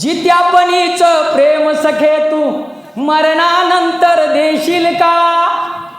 जित्यापणीच प्रेम सखे तू मरणानंतर देशील का?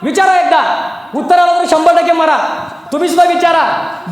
विचारा एकदा. उत्तर आलं तर शंभर टक्के मरा. तुम्ही सुद्धा विचारा.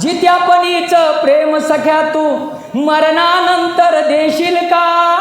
जित्यापणीच प्रेम सख्या तू मरणानंतर देशील का?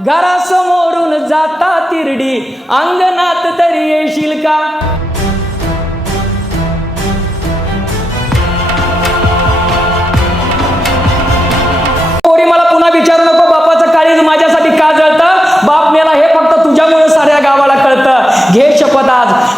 घरासमोरून जाता तिरडी अंगणात तरी येशील का?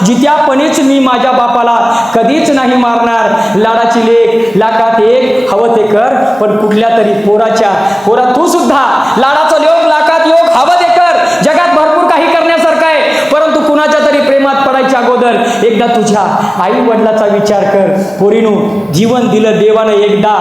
जित्यापणीच मी माझ्या बापाला कधीच नाही मारणार. लाडाची लेख लाखात एक हवं ते कर पण कुठल्या तरी पोराच्या पोरा तू सुद्धा लाडाचा योग लाखात योग हवं ते कर. जगात भरपूर काही करण्यासारखं आहे परंतु कुणाच्या तरी प्रेमात पडायच्या अगोदर एकदा तुझ्या आई वडिलाचा विचार कर. पोरीनू जीवन दिलं देवानं एकदा.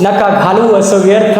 नका घालू असं व्यर्थ.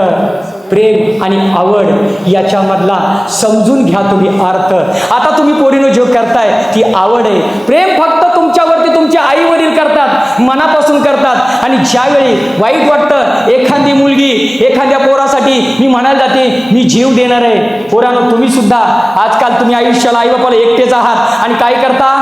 प्रेम आणि आवड याच्यामधला समजून घ्या तुम्ही अर्थ. आता तुम्ही पोरीनं जो करताय ती आवड आहे. प्रेम फक्त तुमच्यावरती तुमचे आई वडील करतात मनापासून करतात. आणि ज्यावेळी वाईट वाटतं एखादी मुलगी एखाद्या पोरासाठी मी म्हणायला जाते मी जीव देणार आहे. पोरानो तुम्ही सुद्धा आजकाल तुम्ही आयुष्याला आई बापाला एकटेच आहात. आणि काय करता?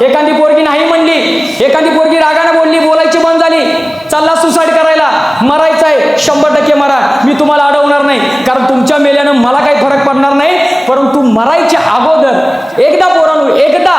एखादी पोरगी नाही म्हणली एखादी पोरगी रागाने बोलली बोलायची बंद झाली चालला सुसाईड करायला. मरायचं आहे. शंभर टक्के मरा. मी तुम्हाला अडवणार नाही. कारण तुमच्या मेल्यानं मला काही फरक पडणार नाही. परंतु मरायच्या अगोदर एकदा पोरानू एकदा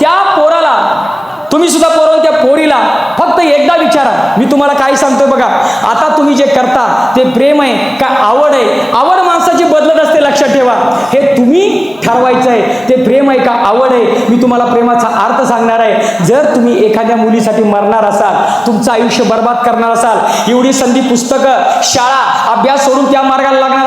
त्या पोराला तुम्ही सुद्धा पोर पोरीला फक्त एकदा विचारा. मी तुम्हाला काय सांगतोय बघा. आता तुम्ही जे करता ते प्रेम आहे का आवड आहे? आवड माणसाची बदलत असते लक्षात ठेवा. हे तुम्ही ठरवायचं आहे. ते प्रेम आहे का आवड आहे? मी तुम्हाला प्रेमाचा अर्थ सांगणार आहे. जर तुम्ही एखाद्या मुलीसाठी मरणार असाल तुमचं आयुष्य बर्बाद करणार असाल एवढी संधी पुस्तकं शाळा अभ्यास सोडून त्या मार्गाला लागणार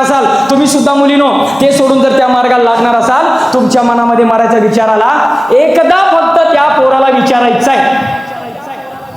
असाल तुम्ही सुद्धा मुलीनो ते सोडून जर त्या मार्गाला लागणार असाल तुमच्या मनामध्ये मारायचा विचार आला एकदा फक्त त्या पोराला विचारायचं आहे.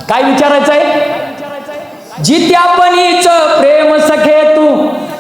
काय विचारायचं आहे? जित्यापणीच प्रेम सखे तू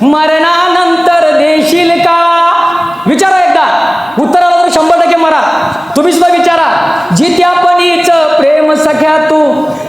मरणानंतर देशील का? विचारा एकदा. उत्तराला तर शंभर टक्के मरा. तुम्ही सुद्धा विचारा. जित्यापणीच प्रेम सख्या तू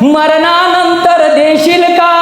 मरणानंतर देशील का?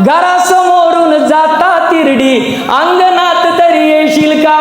घरासमोरून जाता तिरडी अंगणात तरी येशील का?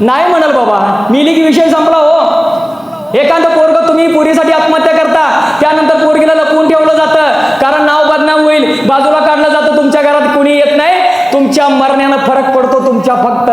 नाही म्हणाल बाबा. मिली की विषय संपला हो एखादं पोरग तुम्ही पोरीसाठी आत्महत्या करता त्यानंतर पोरगीला लपवून ठेवलं जातं कारण नाव बदनाम होईल बाजूला काढलं जातं तुमच्या घरात कुणी येत नाही तुमच्या मरण्यानं फरक पडतो तुमच्या फक्त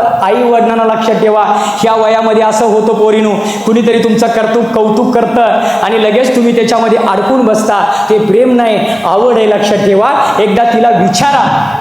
वडिलांना लक्षात ठेवा. ह्या वयामध्ये असं होतं पोरीनो. कुणीतरी तुमचं कर्तुक कौतुक करतं आणि लगेच तुम्ही त्याच्यामध्ये अडकून बसता. ते प्रेम नाही आवड आहे लक्षात ठेवा. एकदा तिला विचारा.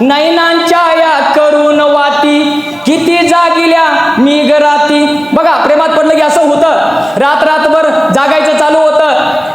नैनांच्या या करून वाती किती जागिल्या मी राती बघा प्रेमात पडलं की असं होतं. रात रातभर जागायचं चालू होतं.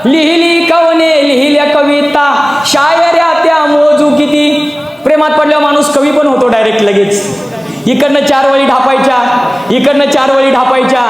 लिहिली कवने लिहिल्या कविता. शायऱ्या त्या मोजू किती. प्रेमात पडल्यावर माणूस कवी पण होतो डायरेक्ट लगेच. इकडनं चार वळी ढापायच्या इकडनं चार वळी ढापायच्या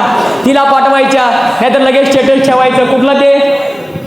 तिला पाठवायच्या नाहीतर लगेच स्टेटस ठेवायचं. कुठलं ते?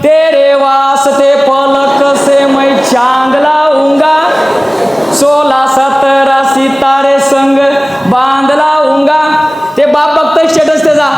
तेरे वास्ते पलक से मै चांगला लाऊंगा सोळा सतरा सितारे संग बांधला उंगा. ते बाप बघतोय स्टेटस त्याचा.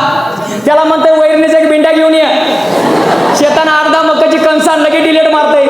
त्याला म्हणते वैरणीचा एक बिंड्या घेऊन ये. शेताना अर्धा मकाची कणसान लगेच डिलेट मारतय.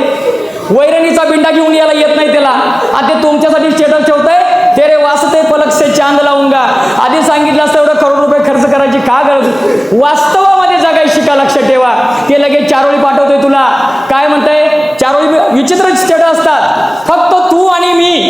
वैरणीचा बिंडा घेऊन यायला येत नाही त्याला. आता तुमच्यासाठी स्टेटस ठेवतंय. तेरे वाचते पलक से चांद लावूंगा आधी सांगितलं असतं एवढं करोड रुपये खर्च करायची का गरज? वास्तवामध्ये जगाय शिका लक्षात ठेवा. ते लगेच चारोळी पाठवतोय तुला. काय म्हणताय? चारोळी विचित्र स्टेटस असतात. फक्त तू आणि मी.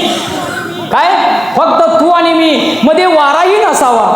काय? फक्त तू आणि मी. मध्ये वाराही नसावा.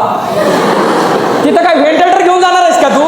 तिथं काय व्हेंटिलेटर घेऊन जाणार आहेस का तू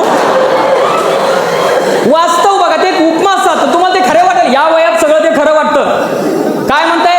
वास्तव बघा ते एक उपमा असतात तुम्हाला ते खरे वाटेल या वयात सगळं ते खरं वाटतं काय म्हणताय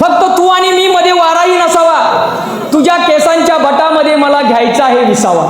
फक्त तू आणि मी मध्ये वाराही नसावा तुझ्या केसांच्या बटामध्ये मला घ्यायचा आहे विसावा.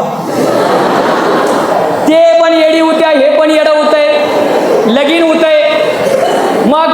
ते पण येडी होत्या हे पण येडं होतंय लगीन होतंय. मग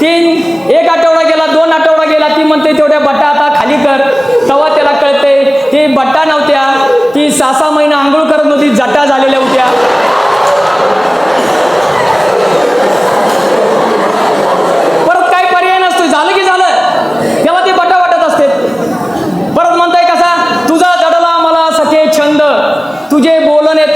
तीन एक आठवडा गेला दोन आठवडा गेला ती म्हणते तेवढ्या बटा आता खाली कर. तेव्हा त्याला कळते ती बट्टा नव्हत्या ती सहा सहा महिना आंघोळ करत नव्हती जटा झाली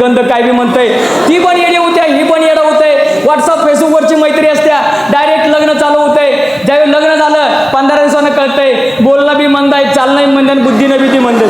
गंध काय बी म्हणतंय. ती पण येडी होत्या ही पण येडा होत आहे व्हॉट्सअप फेसबुकवरची मैत्री असत्या. डायरेक्ट लग्न चालू होतंय. ज्यावेळी लग्न झालं पंधरा दिवसानं कळतंय बोलणं बी म्हणताय चालणंही म्हणते आणि बुद्धीनं बी ती म्हणते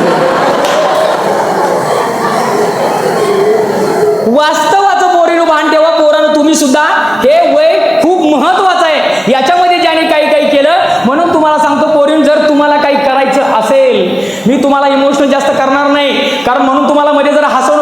वास्तवाचं पोरीनं भान ठेवा पोरानं तुम्ही सुद्धा. हे वय खूप महत्वाचं आहे. याच्यामध्ये ज्याने काही काही केलं म्हणून तुम्हाला सांगतो पोरीन जर तुम्हाला काही करायचं असेल मी तुम्हाला इमोशनल जास्त करणार नाही. कारण म्हणून तुम्हाला मध्ये जर हसवणं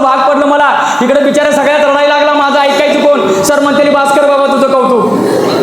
इकडे बिचारा सगळ्यात रडायला लागला माझं ऐकायचं कोण? सर म्हणते भास्कर बाबा तुझं कौतुक.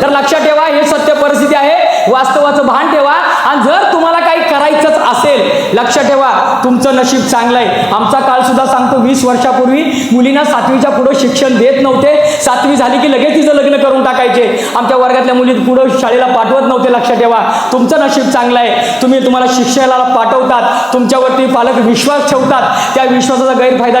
तर लक्षात ठेवा हे सत्य परिस्थिती आहे. वास्तवाचं भान ठेवा आणि जर तुम्हाला काही करायचंच असेल. लक्ष ठेवा तुमचं नशीब चांगलं आहे. आमचा काळ सुद्धा सांगतो वीस वर्षापूर्वी मुलींना सातवीच्या पुढे शिक्षण देत नव्हते. सातवी झाली की लगेच तिचं लग्न करून टाकायचे. आमच्या वर्गातल्या मुली पुढं शाळेला पाठवत नव्हते लक्षात ठेवा. तुमचं नशीब चांगलं आहे. तुम्ही तुम्हाला शिक्षणाला पाठवतात. तुमच्यावरती पालक विश्वास ठेवतात. त्या विश्वासाचा गैरफायदा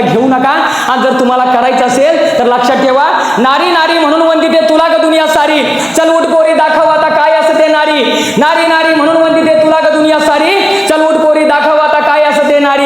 घेऊ नका. आणि जर तुम्हाला करायचं असेल तर लक्षात ठेवा. नारी नारी म्हणून वंदिते तुला का दुनिया सारी. चल उठ पोरी दाखव आता काय असते नारी. नारी नारी म्हणून वंदिते तुला का दुनिया सारी.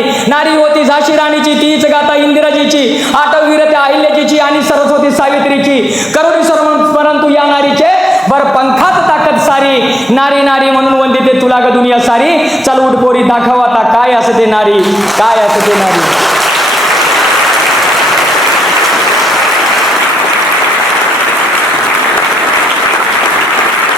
असं नारी नारी होती झाशी राणीची तीच गाता इंदिराजीची आठवीर त्या अहिल्याजीची आणि सरस्वती सावित्रीची. करुणी सर्व परंतु या नारीचे बर पंखात ताकद सारी. नारी नारी म्हणून वंदिते तुला ग दुनिया सारी. चल उठ पोरी दाखव आता काय असं ते नारी काय असते नारी.